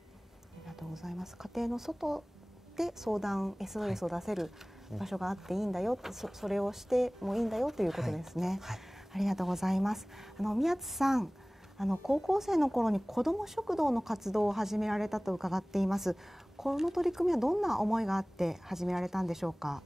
ありがとうございます家庭の外で相談 SOS を出せる、はい場所があっていいんだよ、そそれをしてもいいんだよということですね。はいはい、ありがとうございます。あの宮津さん、あの高校生の頃に子ども食堂の活動を始められたと伺っています。この取り組みはどんな思いがあって始められたんでしょうか？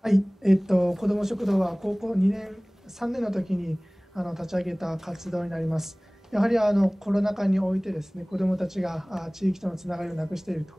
はい、えっと子ども食堂は高校2年3年の時にあの立ち上げた活動になります。やはりあのコロナ禍においてですね子どもたちが地域とのつながりをなくしていると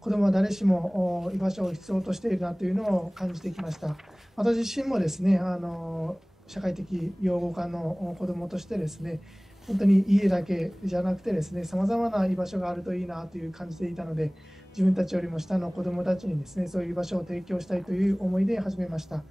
子どもは誰しも居場所を必要としているなというのを感じてきました。私自身もですねあの社会的養護家の子どもとしてですね本当に家だけじゃなくてですねさまざまな居場所があるといいなという感じていたので自分たちよりも下の子どもたちにですねそういう居場所を提供したいという思いで始めました。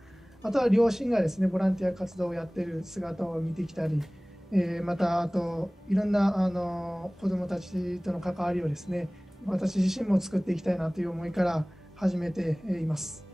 あとは両親がですねボランティア活動をやっている姿を見てきたり、えー、またあといろんなあの子どもたちとの関わりをですね私自身も作っていきたいなという思いから始めています。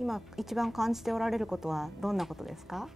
今一番感じておられることはどんなことですか？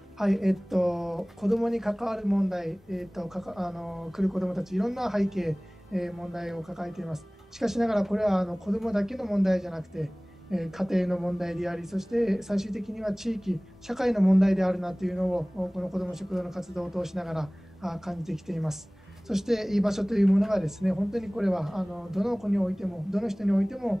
はいえっと子どもに関わる問題、えっと、かかあの来る子どもたちいろんな背景、えー、問題を抱えていますしかしながらこれはあの子どもだけの問題じゃなくて、えー、家庭の問題でありそして最終的には地域社会の問題であるなというのをこの子ども食堂の活動を通しながらあ感じてきています。そして居場所というものがですね本当にこれはあのどの子においてもどの人においても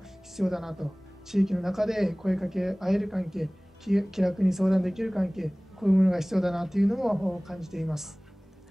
必要だなと地域の中で声かけ合える関係気楽に相談できる関係こういうものが必要だなというのを感じています。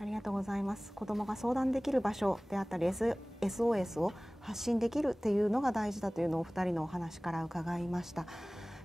ありがとうございます。子どもが相談できる場所であったり SOS を発信できるっていうのが大事だというのをお二人のお話から伺いました。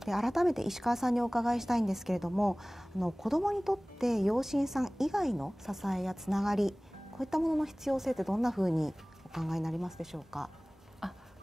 で改めて石川さんにお伺いしたいんですけれどもあの子どもにとって養親さん以外の支えやつながりこういったものの必要性ってどんなふうにお考えになりますでしょうか？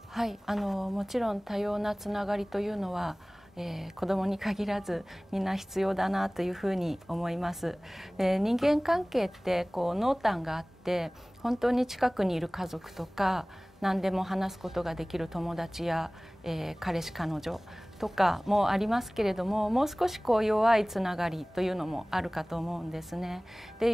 はいあのもちろん多様なつながりというのはえー、子どもに限らずみんな必要だなというふうに思います。えー、人間関係ってこう濃淡があって本当に近くにいる家族とか何でも話すことができる友達や、えー、彼氏彼女とかもありますけれどももう少しこう弱いつながりというのもあるかと思うんですね。で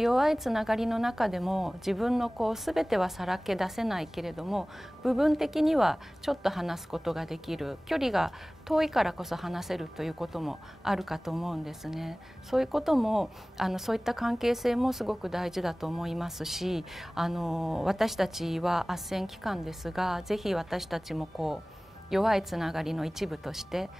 弱いつながりの中でも自分のこう全てはさらけ出せないけれども部分的にはちょっと話すことができる距離が遠いからこそ話せるということもあるかと思うんですね。そういうこともあのそういった関係性もすごく大事だと思いますしあの私たちは斡旋機関ですがぜひ私たちもこう弱いつながりの一部として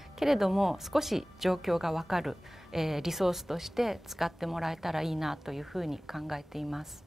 けれども少し状況が分かる、えー、リソースとして使ってもらえたらいいなというふうに考えています。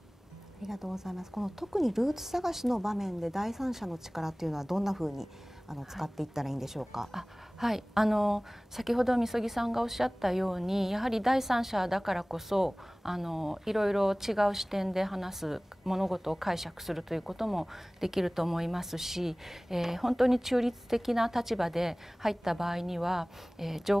ありがとうございます。この特にルーツ探しの場面で第三者の力というのはどんなふうにあの使っていったらいいんでしょうか？はいはい、あの先ほどみそぎさんがおっしゃったようにやはり第三者だからこそあのいろいろ違う視点で話す物事を解釈するということもできると思いますし、えー、本当に中立的な立場で入った場合には、えー、情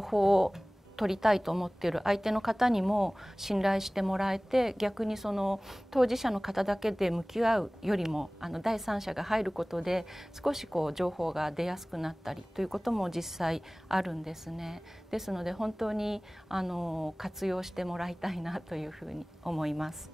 報を取りたいと思っている相手の方にも信頼してもらえて逆にその当事者の方だけで向き合うよりもあの第三者が入ることで少しこう情報が出やすくなったりということも実際あるんですね。ですので本当にあの活用してもらいたいなというふうに思います。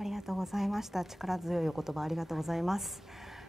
ありがとうございました。力強いお言葉ありがとうございます。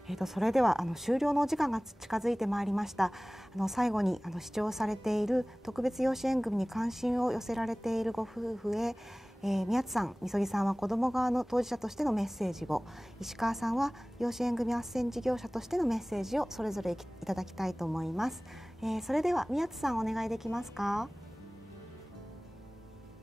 えーと、それではあの終了のお時間が近づいてまいりました。あの最後にあの視聴されている特別養子縁組に関心を寄せられているご夫婦へ、えー、宮津さん、みそぎさんは子ども側の当事者としてのメッセージを石川さんは養子縁組斡旋事業者としてのメッセージをそれぞれいただきたいと思います、えー、それでは宮津さんお願いできますか？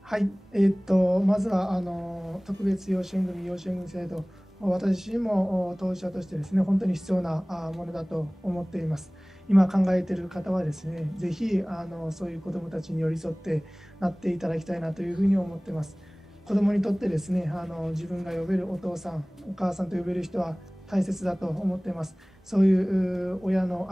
はい、えーと、とまずはあの特別養子縁組養子縁組制度私自身も当事者としてですね本当に必要なものだと思っています。今考えている方はですねぜひあのそういう子どもたちに寄り添ってなっていただきたいなというふうに思ってます。子どもにとってですねあの自分が呼べるお父さんお母さんと呼べる人は大切だと思っています。そういう親の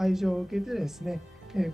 愛情を受けてですね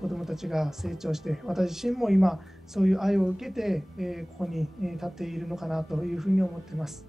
子どもたちが成長して私自身も今そういう愛を受けてここに立っているのかなというふうに思っています。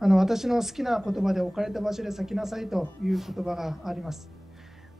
あの私の好きな言葉で置かれた場所で咲きなさいという言葉があります。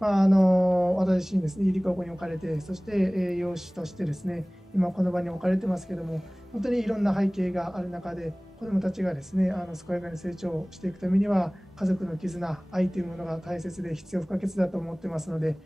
まあ、あの私自身ですね、ゆりかこに置かれて、そして栄養士としてですね、今この場に置かれてますけども、本当にいろんな背景がある中で、子どもたちがですね、あの健やかに成長していくためには、家族の絆、愛というものが大切で必要不可欠だと思ってますので、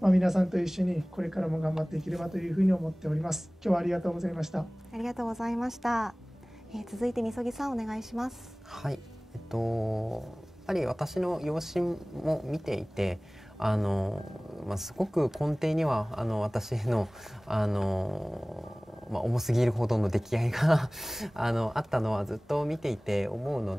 まあ、皆さんと一緒にこれからも頑張っていければというふうに思っております。今日はありがとうございました。ありがとうございました。えー、続いてみそぎさんお願いします。はい、えっとやっぱり私の養子も見ていて。あのまあ、すごく根底にはあの私のあの、まあ、重すぎるほどの出来合いが あのあったのはずっと見ていて思うの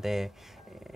で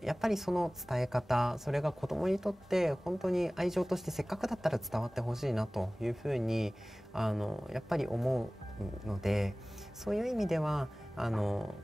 やっぱりその伝え方それが子どもにとって本当に愛情としてせっかくだったら伝わってほしいなというふうにあのやっぱり思うのでそういう意味ではあの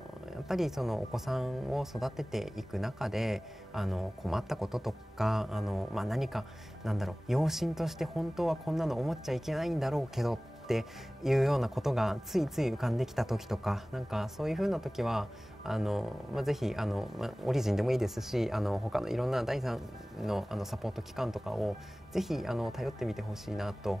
やっぱりそのお子さんを育てていく中であの困ったこととかあの、まあ、何かなんだろう養親として本当はこんなの思っちゃいけないんだろうけどっていうようなことがついつい浮かんできた時とかなんかそういうふうな時はあの、まあ、ぜひあの、まあ、オリジンでもいいですしあの他のいろんな第三のあのサポート機関とかをぜひあの頼ってみてほしいなと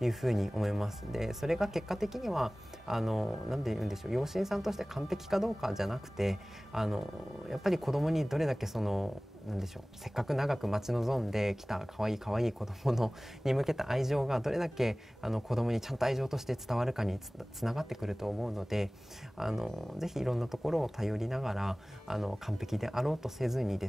いうふうに思います。でそれが結果的にはあの何で言うんでしょう養親さんとして完璧かどうかじゃなくてあのやっぱり子供にどれだけその何でしょうせっかく長く待ち望んできた可愛い可愛い子供のに向けた愛情がどれだけあの子供にちゃんと愛情として伝わるかにつながってくると思うのであのぜひいろんなところを頼りながらあの完璧であろうとせずにで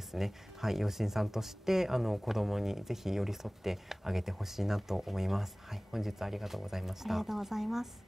すね、はい、養親さんとしてあの子供にぜひ寄り添ってあげてほしいなと思います。はい、本日ありがとうございました。ありがとうございます。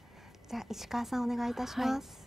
じゃあ石川さんお願いいたします。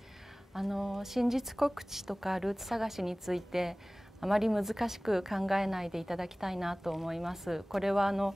はい、あの真実告知とかルーツ探しについてあまり難しく考えないでいただきたいなと思います。これはあの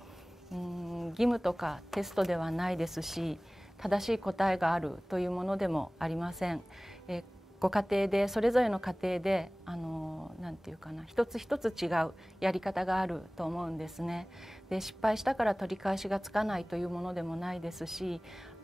うん義務とかテストではないですし正しい答えがあるというものでもありません。えご家庭でそれぞれの家庭であのなんていうかな一つ一つ違うやり方があると思うんですね。で失敗したから取り返しがつかないというものでもないですし、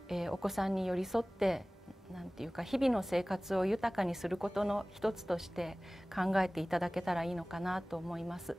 えー、お子さんに寄り添ってなんていうか日々の生活を豊かにすることの一つとして考えていただけたらいいのかなと思います。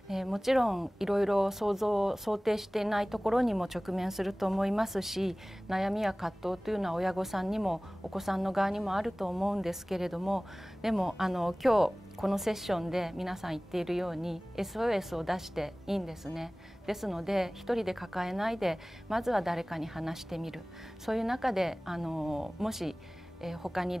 えー、もちろんいろいろ想像を想定していないところにも直面すると思いますし悩みや葛藤というのは親御さんにもお子さんの側にもあると思うんですけれどもでもあの今日このセッションで皆さん言っているように SOS を出していいんですね。ですので一人で抱えないでまずは誰かに話してみる。そういう中であのもし、えー、他に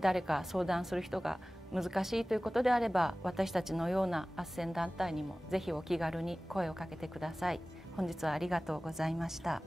誰か相談する人が難しいということであれば私たちのような斡旋団体にもぜひお気軽に声をかけてください。本日はありがとうございました。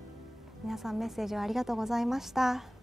皆さんメッセージをありがとうございました。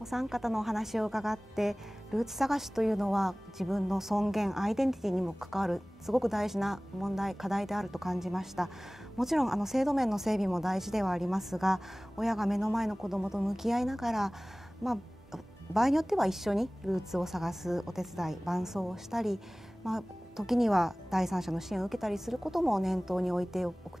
お三方のお話を伺ってルーツ探しというのは自分の尊厳アイデンティティにも関わるすごく大事な問題課題であると感じましたもちろんあの制度面の整備も大事ではありますが親が目の前の子どもと向き合いながら、まあ、場合によっては一緒にルーツを探すお手伝い伴走をしたり、まあ、時には第三者の支援を受けたりすることも念頭に置いておく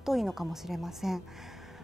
といいのかもしれません。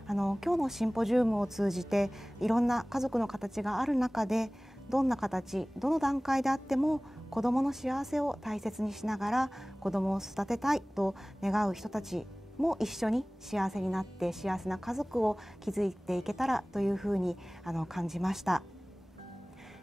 あの今日のシンポジウムを通じていろんな家族の形がある中でどんな形どの段階であっても子どもの幸せを大切にしながら子どもを育てたいと願う人たちも一緒に幸せになって幸せな家族を築いていけたらというふうにあの感じました、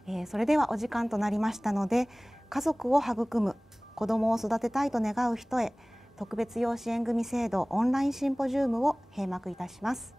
えー、それではお時間となりましたので家族を育む子どもを育てたいと願う人へ特別養子縁組制度オンラインシンポジウムを閉幕いたします。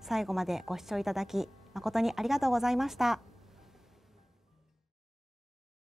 最後までご視聴いただき誠にありがとうございました。